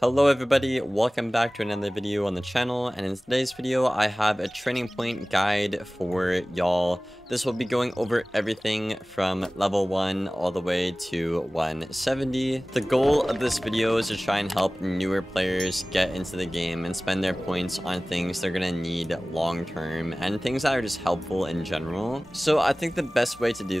Hello everybody, welcome back to another video on the channel, and in today's video I have a training point guide for y'all. This will be going over everything from level 1 all the way to 170. The goal of this video is to try and help newer players get into the game and spend their points on things they're gonna need long term and things that are just helpful in general. So I think the best way to do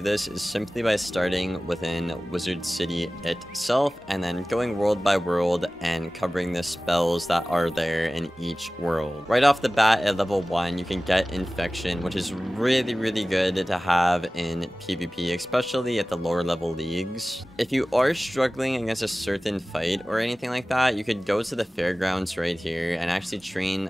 this is simply by starting within Wizard City itself and then going world by world and covering the spells that are there in each world. Right off the bat at level 1, you can get Infection, which is really, really good to have in PvP, especially at the lower level leagues. If you are struggling against a certain fight or anything like that, you could go to the fairgrounds right here and actually train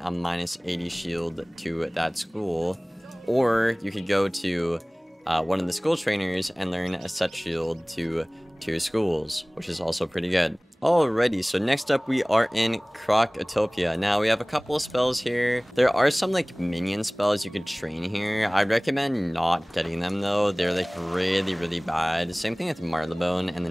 a minus 80 shield to that school. Or you could go to uh, one of the school trainers and learn a set shield to two schools, which is also pretty good. Alrighty, so next up we are in Krokotopia. Now we have a couple of spells here. There are some like minion spells you could train here. I recommend not getting them though. They're like really, really bad. Same thing with Marleybone and the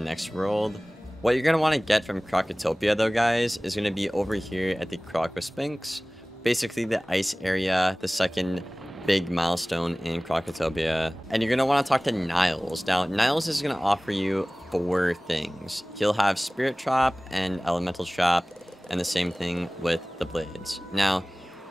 next world. What you're going to want to get from Krokotopia though guys is going to be over here at the Krokosphinx. Basically the ice area, the second big milestone in Krokotopia. And you're going to want to talk to Niles. Now, Niles is going to offer you four things. He'll have Spirit Trap and Elemental Trap, and the same thing with the Blades. Now,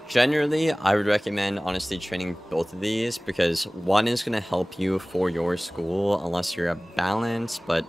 generally, I would recommend, honestly, training both of these, because one is going to help you for your school, unless you're a balance, but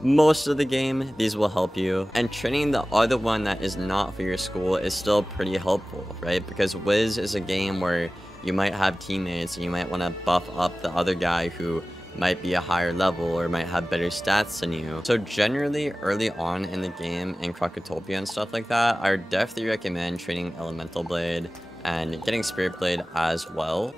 most of the game, these will help you. And training the other one that is not for your school is still pretty helpful, right? Because Wiz is a game where you might have teammates and you might want to buff up the other guy who might be a higher level or might have better stats than you. So generally, early on in the game in Krokotopia and stuff like that, I would definitely recommend training Elemental Blade and getting Spirit Blade as well.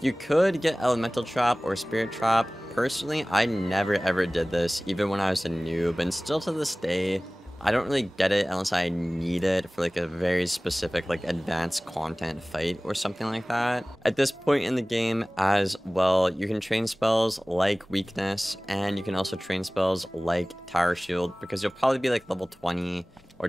You could get Elemental Trap or Spirit Trap. Personally, I never ever did this, even when I was a noob, and still to this day, I don't really get it unless I need it for like a very specific like advanced content fight or something like that. At this point in the game as well, you can train spells like weakness and you can also train spells like tower shield because you'll probably be like level 20 or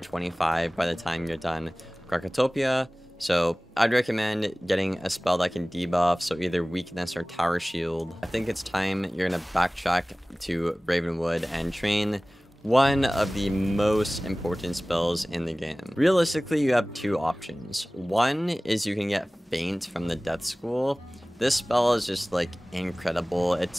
25 by the time you're done Krokotopia. So I'd recommend getting a spell that can debuff, so either weakness or tower shield. I think it's time you're gonna backtrack to Ravenwood and train one of the most important spells in the game. Realistically, you have two options. One is you can get Feint from the Death School. This spell is just like incredible. It's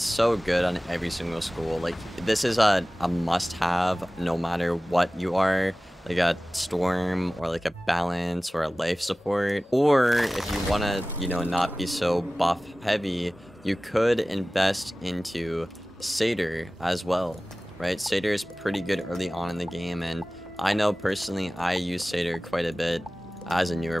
so good on every single school. Like this is a, a must-have no matter what you are like a storm or like a balance or a life support or if you want to you know not be so buff heavy you could invest into satyr as well right? Satyr is pretty good early on in the game, and I know personally I use Satyr quite a bit as a newer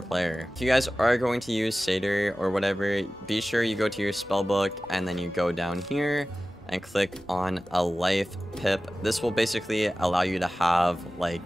player. If you guys are going to use Satyr or whatever, be sure you go to your spellbook and then you go down here and click on a life pip. This will basically allow you to have like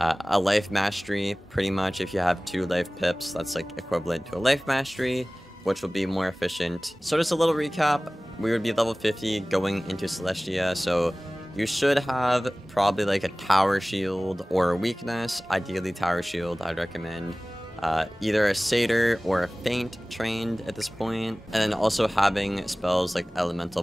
uh, a life mastery pretty much if you have two life pips that's like equivalent to a life mastery which will be more efficient. So just a little recap, we would be level 50 going into Celestia, so you should have probably like a tower shield or a weakness. Ideally tower shield, I'd recommend. Uh, either a satyr or a feint trained at this point, and then also having spells like elemental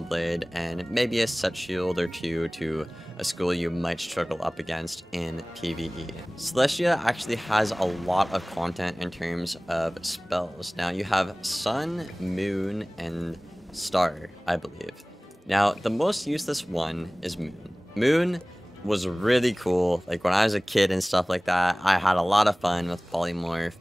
blade and maybe a set shield or two to a school you might struggle up against in PvE. Celestia actually has a lot of content in terms of spells. Now you have sun, moon, and star, I believe. Now, the most useless one is Moon. Moon was really cool. Like, when I was a kid and stuff like that, I had a lot of fun with Polymorph,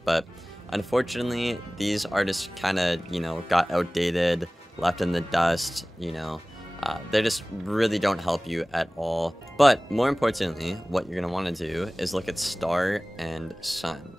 but unfortunately, these artists kind of, you know, got outdated, left in the dust, you know. Uh, they just really don't help you at all. But more importantly, what you're going to want to do is look at Star and Sun.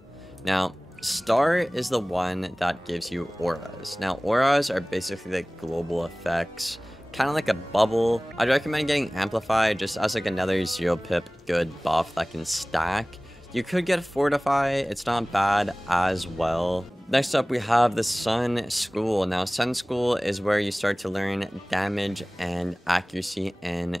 Now, Star is the one that gives you auras. Now, auras are basically like global effects kind of like a bubble. I'd recommend getting Amplify just as like another zero pip good buff that can stack. You could get Fortify, it's not bad as well. Next up, we have the Sun School. Now, Sun School is where you start to learn damage and accuracy and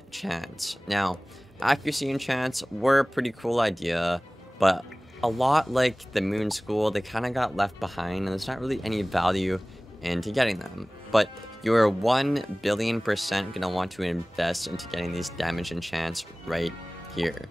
chance. Now, accuracy and chance were a pretty cool idea, but a lot like the Moon School, they kind of got left behind and there's not really any value into getting them. But you're 1 billion percent going to want to invest into getting these damage enchants right here.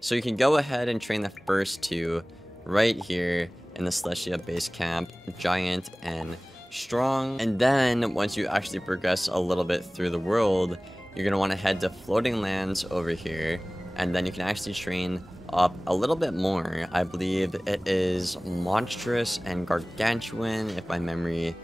So you can go ahead and train the first two right here in the Celestia base camp, Giant and Strong. And then once you actually progress a little bit through the world, you're going to want to head to Floating Lands over here. And then you can actually train up a little bit more. I believe it is Monstrous and Gargantuan, if my memory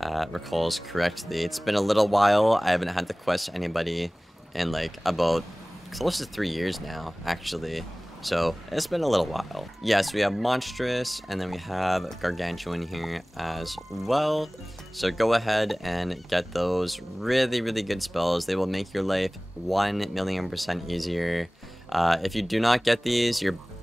uh, recalls correctly. It's been a little while. I haven't had to quest anybody in like about close to three years now, actually. So it's been a little while. Yes, we have Monstrous, and then we have Gargantuan here as well. So go ahead and get those really, really good spells. They will make your life 1 million percent easier. Uh, if you do not get these, you're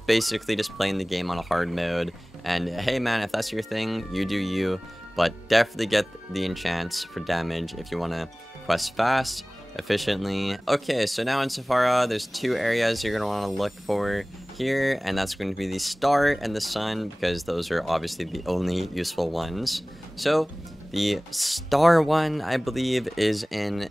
basically just playing the game on a hard mode. And hey man, if that's your thing, you do you. But definitely get the enchants for damage if you want to quest fast efficiently. Okay, so now in Zafaria, there's two areas you're going to want to look for here, and that's going to be the star and the sun, because those are obviously the only useful ones. So, the star one, I believe, is in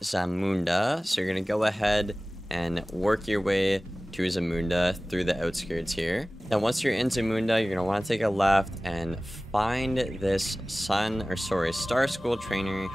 Zamunda, so you're going to go ahead and work your way to Zamunda through the outskirts here. Then once you're in Zamunda, you're going to want to take a left and find this sun, or sorry, star school trainer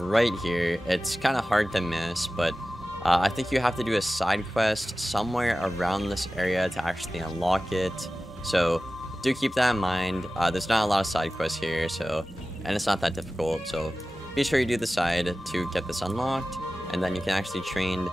right here. It's kind of hard to miss, but uh, I think you have to do a side quest somewhere around this area to actually unlock it. So do keep that in mind. Uh, there's not a lot of side quests here, so and it's not that difficult. So be sure you do the side to get this unlocked, and then you can actually train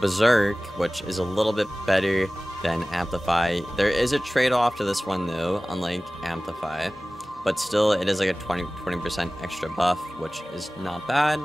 Berserk, which is a little bit better than Amplify. There is a trade-off to this one though, unlike Amplify. But still, it is like a 20, 20% extra buff, which is not bad.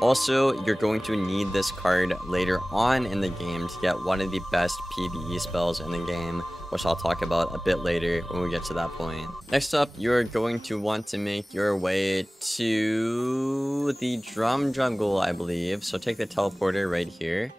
Also, you're going to need this card later on in the game to get one of the best PvE spells in the game, which I'll talk about a bit later when we get to that point. Next up, you're going to want to make your way to the Drum Jungle, I believe. So take the teleporter right here.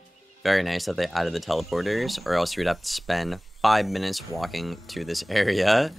Very nice that they added the teleporters, or else you would have to spend five minutes walking to this area.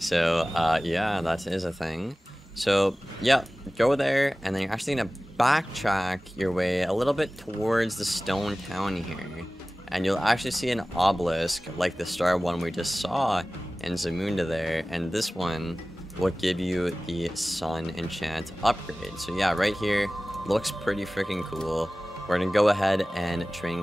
So, uh, yeah, that is a thing. So, yeah, go there, and then you're actually going to backtrack your way a little bit towards the stone town here. And you'll actually see an obelisk, like the star one we just saw in Zamunda there. And this one will give you the sun enchant upgrade. So yeah, right here, looks pretty freaking cool. We're going to go ahead and train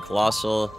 Colossal.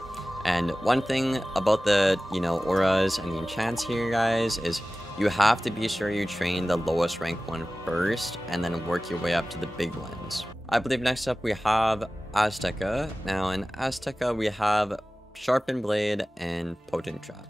And one thing about the, you know, auras and the enchants here, guys, is you have to be sure you train the lowest rank one first and then work your way up to the big ones. I believe next up we have Azteca. Now in Azteca we have Sharpened Blade and Potent Trap.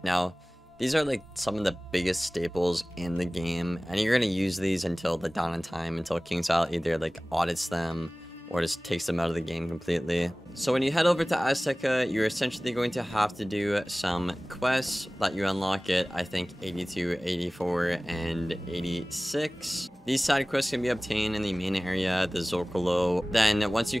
Now these are like some of the biggest staples in the game and you're going to use these until the dawn of time until King KingsIsle either like audits them or just takes them out of the game completely. So when you head over to Azteca, you're essentially going to have to do some quests that you unlock it, I think 82, 84, and 86. These side quests can be obtained in the main area, the Zocalo. Then once you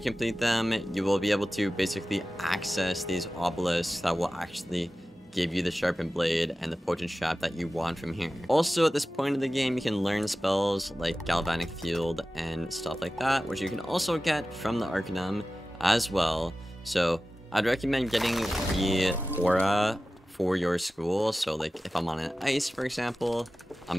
complete them, you will be able to basically access these obelisks that will actually give you the sharpened blade and the potent trap that you want from here. Also, at this point in the game, you can learn spells like Galvanic Field and stuff like that, which you can also get from the Arcanum as well. So, I'd recommend getting the Aura for your school. So, like, if I'm on an ice, for example, I'm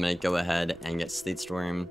gonna go ahead and get Sleet Storm.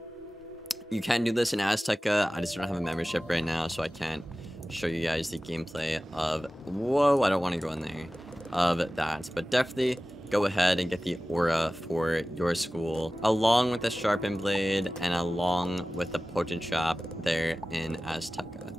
You can do this in Azteca. I just don't have a membership right now, so I can't show you guys the gameplay of... Whoa, I don't want to go in there of that. But definitely go ahead and get the aura for your school along with the sharpened blade and along with the potent shop there in Azteca.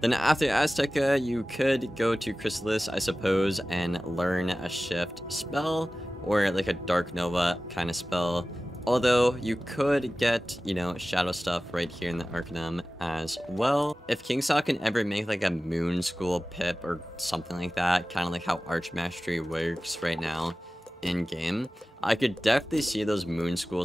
Then after Azteca, you could go to Khrysalis, I suppose, and learn a shift spell or like a Dark Nova kind of spell Although you could get, you know, shadow stuff right here in the Arcanum as well. If KingsIsle can ever make like a Moon School pip or something like that, kind of like how Archmastery works right now in game, I could definitely see those Moon School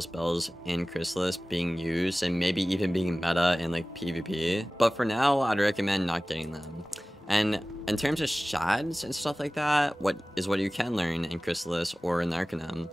spells in Khrysalis being used and maybe even being meta in like PvP. But for now, I'd recommend not getting them. And in terms of shads and stuff like that, what is what you can learn in Khrysalis or in Arcanum,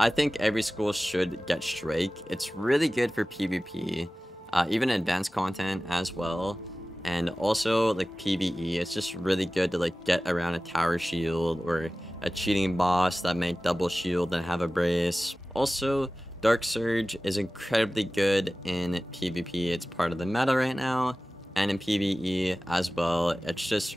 I think every school should get Shrike. It's really good for PvP, uh, even advanced content as well. And also like PvE, it's just really good to like get around a tower shield or a cheating boss that may double shield and have a brace. Also, Dark Surge is incredibly good in PvP. It's part of the meta right now. And in PvE as well, it's just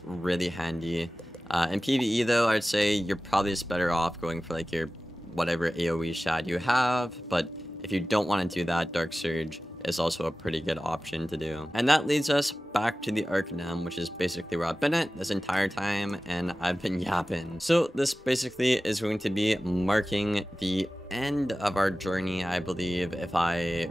really handy. Uh, in PvE though, I'd say you're probably just better off going for like your whatever AoE shad you have. But if you don't want to do that, Dark Surge is also a pretty good option to do. And that leads us back to the Arcanum, which is basically where I've been at this entire time, and I've been yapping. So this basically is going to be marking the end of our journey, I believe, if I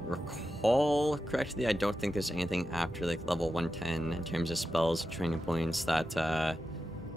recall correctly. I don't think there's anything after like level 110 in terms of spells, training points that uh,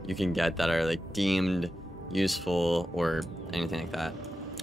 you can get that are like deemed useful or anything like that.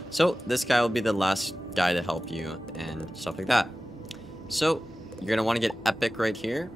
So this guy will be the last guy to help you and stuff like that. So you're going to want to get Epic right here,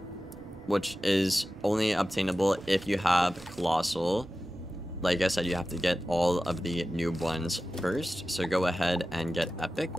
which is only obtainable if you have Colossal. Like I said, you have to get all of the noob ones first. So go ahead and get Epic.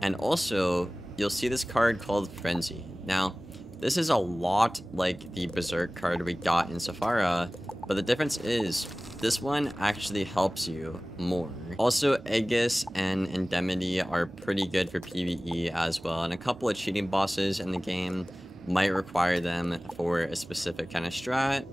And also, you'll see this card called Frenzy. Now, this is a lot like the Berserk card we got in Zafaria, but the difference is this one actually helps you more. Also, Aegis and Indemnity are pretty good for PvE as well, and a couple of cheating bosses in the game might require them for a specific kind of strat.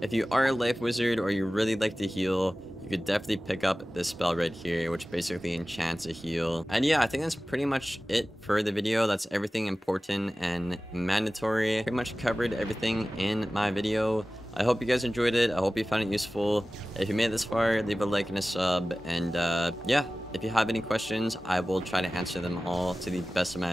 If you are a life wizard or you really like to heal, you could definitely pick up this spell right here, which basically enchants a heal. And yeah, I think that's pretty much it for the video. That's everything important and mandatory. Pretty much covered everything in my video. I hope you guys enjoyed it. I hope you found it useful. If you made it this far, leave a like and a sub. And uh, yeah, if you have any questions, I will try to answer them all to the best of my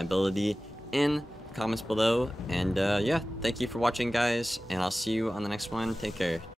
ability in comments below. And uh, yeah, thank you for watching, guys. And I'll see you on the next one. Take care.